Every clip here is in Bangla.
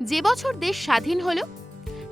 যে বছর দেশ স্বাধীন হল,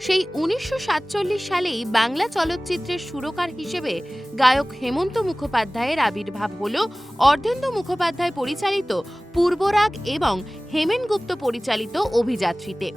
সেই উনিশশো সাতচল্লিশ সালেই বাংলা চলচ্চিত্রের সুরকার হিসেবে গায়ক হেমন্ত মুখোপাধ্যায়ের আবির্ভাব হল অর্ধেন্দু মুখোপাধ্যায় পরিচালিত পূর্বরাগ এবং হেমেন গুপ্ত পরিচালিত অভিযাত্রীতে।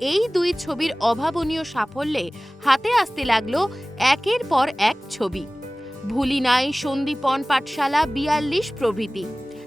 এই দুই ছবির অভাবনীয় সাফল্যে হাতে আসতে লাগল একের পর এক ছবি। ভুলি নাই সন্দীপন পাঠশালা বিয়াল্লিশ প্রভৃতি।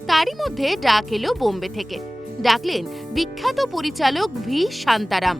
তারই মধ্যে ডাক এলো বোম্বে থেকে। ডাকলেন বিখ্যাত পরিচালক ভি. শান্তারাম।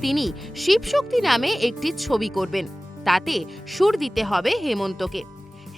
তিনি শিবশক্তি নামে একটি ছবি করবেন। তাতে সুর দিতে হবে হেমন্তকে।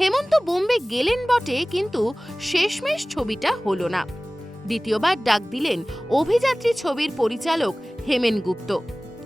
হেমন্ত বোম্বে গেলেন বটে, কিন্তু শেষমেশ ছবিটা হলো না। দ্বিতীয়বার ডাক দিলেন অভিযাত্রী ছবির পরিচালক হেমেন গুপ্ত।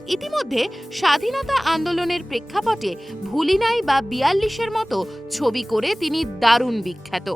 ইতিমধ্যে স্বাধীনতা আন্দোলনের প্রেক্ষাপটে ভুলিনাই বা বিয়াল্লিশের মতো ছবি করে তিনি দারুণ বিখ্যাত।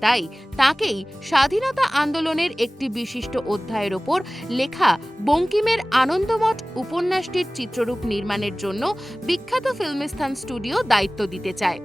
তাই তাকেই স্বাধীনতা আন্দোলনের একটি বিশিষ্ট অধ্যায়ের ওপর লেখা বঙ্কিমের আনন্দমঠ উপন্যাসটির চিত্ররূপ নির্মাণের জন্য বিখ্যাত ফিল্মিস্তান স্টুডিও দায়িত্ব দিতে চায়।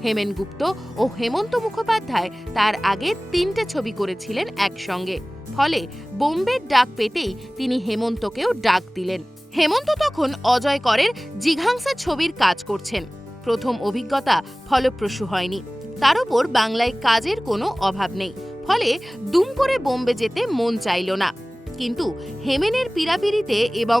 হেমেন গুপ্ত ও হেমন্ত মুখোপাধ্যায় তার আগে তিনটে ছবি করেছিলেন একসঙ্গে। ফলে বোম্বের ডাক পেতেই তিনি হেমন্তকেও ডাক দিলেন। হেমন্ত তখন অজয় করের জিঘাংসা ছবির কাজ করছেন। প্রথম অভিজ্ঞতা ফলপ্রসূ হয়নি। তার উপর বাংলায় কাজের কোনো অভাব নেই। ফলে দুম করে বোম্বে যেতে মন চাইল না। কিন্তু হেমেনের পীড়াপিড়িতে এবং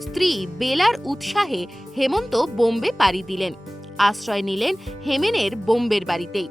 স্ত্রী বেলার উৎসাহে হেমন্ত বোম্বে পাড়ি দিলেন। আশ্রয় নিলেন হেমেনের বোম্বের বাড়িতেই।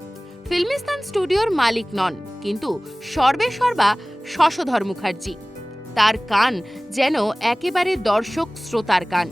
ফিল্মিস্তান স্টুডিওর মালিক নন, কিন্তু সর্বে সর্বা শশধর মুখার্জি। তার কান যেন একেবারে দর্শক শ্রোতার কান।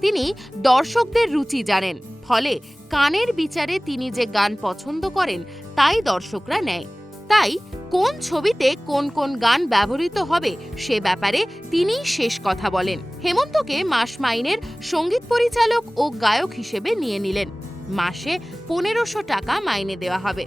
তিনি দর্শকদের রুচি জানেন, ফলে কানের বিচারে তিনি যে গান পছন্দ করেন, তাই দর্শকরা নেয়। তাই কোন ছবিতে কোন কোন গান ব্যবহৃত হবে, সে ব্যাপারে তিনিই শেষ কথা বলেন। হেমন্তকে মাস মাইনের সংগীত পরিচালক ও গায়ক হিসেবে নিয়ে নিলেন। মাসে পনেরোশো টাকা মাইনে দেওয়া হবে।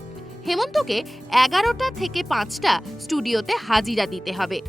হেমন্তকে এগারোটা থেকে পাঁচটা স্টুডিওতে হাজিরা দিতে হবে।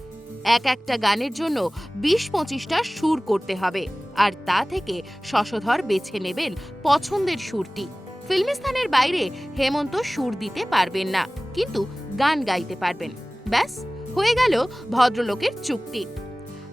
এক একটা গানের জন্য বিশ পঁচিশটা সুর করতে হবে। আর তা থেকে শশধর বেছে নেবেন পছন্দের সুরটি। ফিল্মিস্তানের বাইরে হেমন্ত সুর দিতে পারবেন না, কিন্তু গান গাইতে পারবেন। ব্যাস, হয়ে গেল ভদ্রলোকের চুক্তি।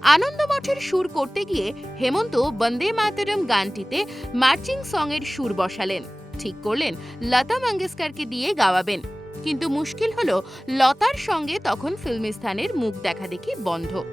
আনন্দমঠের সুর করতে গিয়ে হেমন্ত বন্দে মাতরম গানটিতে মার্চিং সঙের সুর বসালেন। ঠিক করলেন, লতা মঙ্গেশকরকে দিয়ে গাওয়াবেন। কিন্তু মুশকিল হলো লতার সঙ্গে তখন ফিল্মিস্তানের মুখ দেখাদেখি বন্ধ।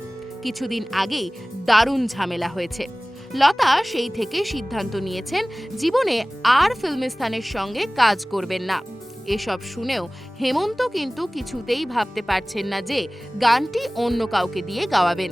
কিছুদিন আগেই দারুণ ঝামেলা হয়েছে। লতা সেই থেকে সিদ্ধান্ত নিয়েছেন জীবনে আর ফিল্মিস্তানের সঙ্গে কাজ করবেন না। এসব শুনেও হেমন্ত কিন্তু কিছুতেই ভাবতে পারছেন না যে গানটি অন্য কাউকে দিয়ে গাওয়াবেন।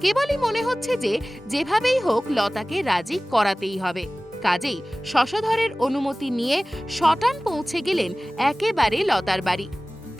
কেবলই মনে হচ্ছে যে যেভাবেই হোক লতাকে রাজি করাতেই হবে। কাজেই শশধরের অনুমতি নিয়ে শটান পৌঁছে গেলেন একেবারে লতার বাড়ি।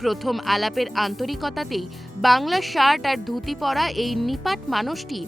প্রথম আলাপের আন্তরিকতাতেই বাংলা শার্ট আর ধুতি পরা এই নিপাট মানুষটি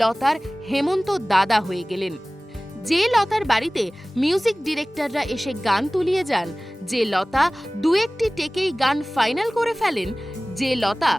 লতার হেমন্ত দাদা হয়ে গেলেন। যে লতার বাড়িতে মিউজিক ডিরেক্টররা এসে গান তুলিয়ে যান, যে লতা দু একটি টেকেই গান ফাইনাল করে ফেলেন, যে লতা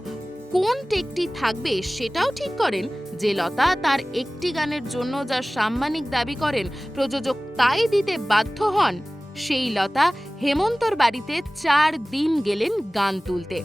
কোন টেকটি থাকবে সেটাও ঠিক করেন যে লতা তার একটি গানের জন্য যা সাম্মানিক দাবি করেন প্রযোজক তাই দিতে বাধ্য হন। সেই লতা হেমন্তর বাড়িতে চার দিন গেলেন গান তুলতে।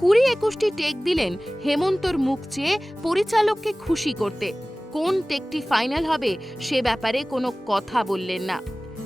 কুড়ি একুশটি টেক দিলেন হেমন্তর মুখ চেয়ে পরিচালককে খুশি করতে। কোন টেকটি ফাইনাল হবে সে ব্যাপারে কোনো কথা বললেন না।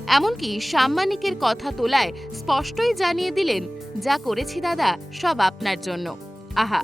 এমনকি সাম্মানিকের কথা তোলায় স্পষ্টই জানিয়ে দিলেন, যা করেছি দাদা, সব আপনার জন্য। আহা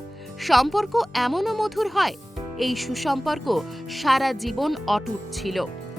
সম্পর্ক এমনও মধুর হয়, এই সুসম্পর্ক সারা জীবন অটুট ছিল।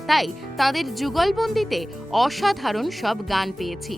তাই তাদের যুগলবন্দিতে অসাধারণ সব গান পেয়েছি।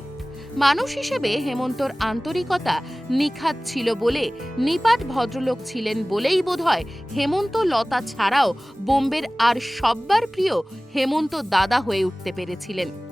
মানুষ হিসেবে হেমন্তর আন্তরিকতা নিখাত ছিল বলে নিপাট ভদ্রলোক ছিলেন বলেই বোধহয় হেমন্ত লতা ছাড়াও বোম্বের আর সব্বার প্রিয় হেমন্ত দাদা হয়ে উঠতে পেরেছিলেন।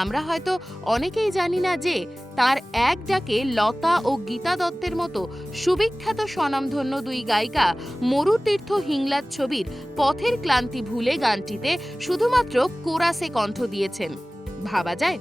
আমরা হয়তো অনেকেই জানি না যে তার এক ডাকে লতা ও গীতা দত্তের মতো সুবিখ্যাত স্বনামধন্য দুই গায়িকা মরুতীর্থ হিংলাদ ছবির পথের ক্লান্তি ভুলে গানটিতে শুধুমাত্র কোরাসে কণ্ঠ দিয়েছেন। ভাবা যায়,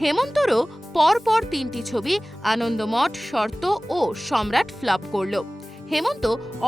হেমন্তরও পরপর তিনটি ছবি আনন্দমঠ, শর্ত ও সম্রাট ফ্লপ করল। হেমন্ত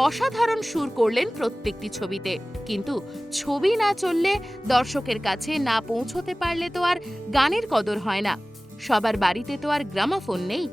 অসাধারণ সুর করলেন প্রত্যেকটি ছবিতে। কিন্তু ছবি না চললে দর্শকের কাছে না পৌঁছতে পারলে তো আর গানের কদর হয় না। সবার বাড়িতে তো আর গ্রামাফোন নেই।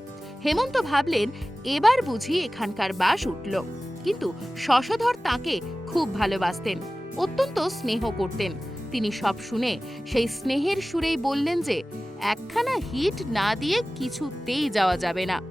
হেমন্ত ভাবলেন, এবার বুঝি এখানকার বাস উঠল। কিন্তু শশধর তাকে খুব ভালোবাসতেন, অত্যন্ত স্নেহ করতেন। তিনি সব শুনে সেই স্নেহের সুরেই বললেন যে, একখানা হিট না দিয়ে কিছুতেই যাওয়া যাবে না।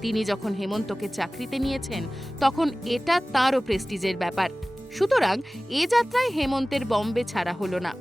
তিনি যখন হেমন্তকে চাকরিতে নিয়েছেন, তখন এটা তাঁরও প্রেস্টিজের ব্যাপার। সুতরাং এ যাত্রায় হেমন্তের বম্বে ছাড়া হলো না।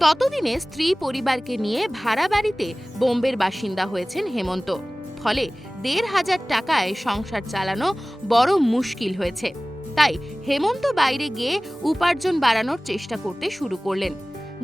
ততদিনে স্ত্রী পরিবারকে নিয়ে ভাড়া বাড়িতে বোম্বের বাসিন্দা হয়েছেন হেমন্ত। ফলে দেড় হাজার টাকায় সংসার চালানো বড় মুশকিল হয়েছে। তাই হেমন্ত বাইরে গিয়ে উপার্জন বাড়ানোর চেষ্টা করতে শুরু করলেন।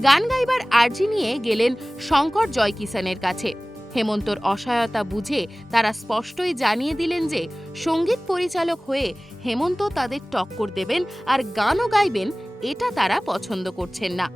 গান গাইবার আর্জি নিয়ে গেলেন শঙ্কর জয়কিষানের কাছে। হেমন্তর অসহায়তা বুঝে তারা স্পষ্টই জানিয়ে দিলেন যে সংগীত পরিচালক হয়ে হেমন্ত তাদের টক্কর দেবেন আর গানও গাইবেন, এটা তারা পছন্দ করছেন না।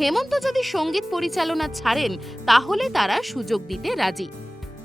হেমন্ত যদি সংগীত পরিচালনা ছাড়েন, তাহলে তারা সুযোগ দিতে রাজি।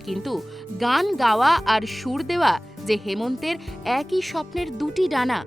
কিন্তু গান গাওয়া আর সুর দেওয়া যে হেমন্তের একই স্বপ্নের দুটি ডানা,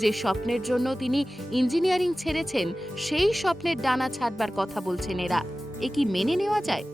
যে স্বপ্নের জন্য তিনি ইঞ্জিনিয়ারিং ছেড়েছেন, সেই স্বপ্নের ডানা ছাড়বার কথা বলছেন এরা। এ কি মেনে নেওয়া যায়?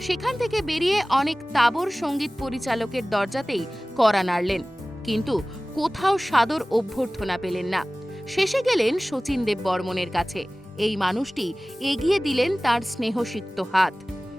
সেখান থেকে বেরিয়ে অনেক তাবর সংগীত পরিচালকের দরজাতেই করা নাড়লেন। কিন্তু কোথাও সাদর অভ্যর্থনা পেলেন না। শেষে গেলেন শচীন দেব বর্মনের কাছে। এই মানুষটি এগিয়ে দিলেন তার স্নেহসিক্ত হাত।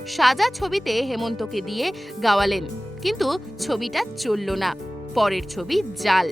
সাজা ছবিতে হেমন্তকে দিয়ে গাওয়ালেন, কিন্তু ছবিটা চলল না। পরের ছবি জাল।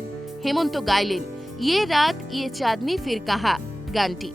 হেমন্ত গাইলেন ইয়ে রাত ইয়ে চাঁদনি, ফির কাহা? গানটি।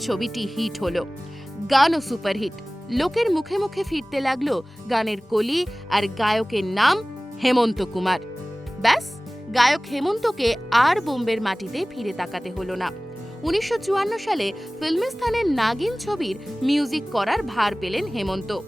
ছবিটি হিট হলো। গানও সুপারহিট। লোকের মুখে মুখে ফিরতে লাগল গানের কলি আর গায়কের নাম হেমন্ত কুমার। ব্যাস, গায়ক হেমন্তকে আর বোম্বের মাটিতে ফিরে তাকাতে হলো না। উনিশশো চুয়ান্ন সালে ফিল্মিস্তানের নাগিন ছবির মিউজিক করার ভার পেলেন হেমন্ত।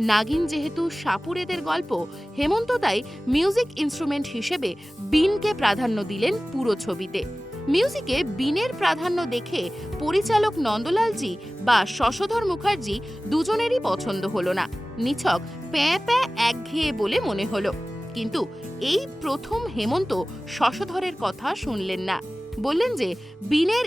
নাগিন যেহেতু সাপুরেদের গল্প, হেমন্ত তাই মিউজিক ইনস্ট্রুমেন্ট হিসেবে বিনকে প্রাধান্য দিলেন পুরো ছবিতে। মিউজিকে বিনের প্রাধান্য দেখে পরিচালক নন্দলালজি বা শশধর মুখার্জি দুজনেরই পছন্দ হলো না। নিছক প্যাঁ প্যাঁ একঘেয়ে বলে মনে হলো। কিন্তু এই প্রথম হেমন্ত শশধরের কথা শুনলেন না। বললেন যে, বিনের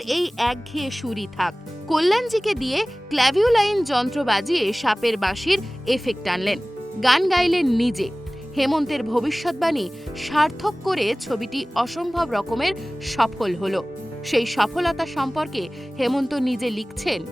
এই একঘেয়ে সুরই থাক। কল্যাণজিকে দিয়ে ক্ল্যাভিউলাইন যন্ত্র বাজিয়ে সাপের বাঁশির এফেক্ট আনলেন। গান গাইলেন নিজে। হেমন্তের ভবিষ্যৎবাণী সার্থক করে ছবিটি অসম্ভব রকমের সফল হল। সেই সফলতা সম্পর্কে হেমন্ত নিজে লিখছেন,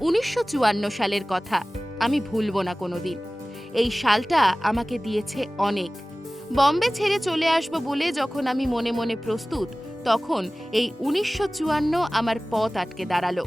উনিশশো চুয়ান্ন সালের কথা, আমি ভুলব না কোনোদিন। এই সালটা আমাকে দিয়েছে অনেক। বম্বে ছেড়ে চলে আসব বলে যখন আমি মনে মনে প্রস্তুত, তখন এই উনিশশো চুয়ান্ন আমার পথ আটকে দাঁড়াল।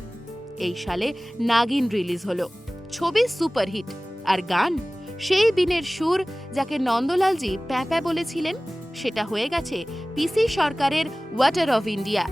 এই সালে নাগিন রিলিজ হলো। ছবি সুপারহিট, আর গান সেই বিনের সুর যাকে নন্দলালজি প্যাপা বলেছিলেন, সেটা হয়ে গেছে পিসি সরকারের ওয়াটার অফ ইন্ডিয়া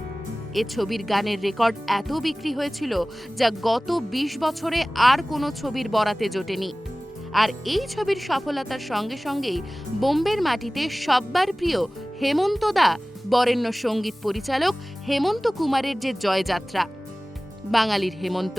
এ ছবির গানের রেকর্ড এত বিক্রি হয়েছিল যা গত ২০ বছরে আর কোনো ছবির বরাতে জোটেনি। আর এই ছবির সফলতার সঙ্গে সঙ্গেই বোম্বের মাটিতে সব্বার প্রিয় হেমন্ত দা, বরেণ্য সংগীত পরিচালক হেমন্ত কুমারের যে জয়যাত্রা। বাঙালির হেমন্ত।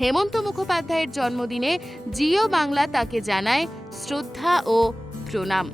হেমন্ত মুখোপাধ্যায়ের জন্মদিনে জিও বাংলা তাকে জানায় শ্রদ্ধা ও প্রণাম।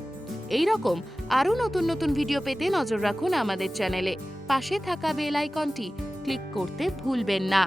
এই রকম আরও নতুন নতুন ভিডিও পেতে নজর রাখুন আমাদের চ্যানেলে। পাশে থাকা বেল আইকনটি ক্লিক করতে ভুলবেন না।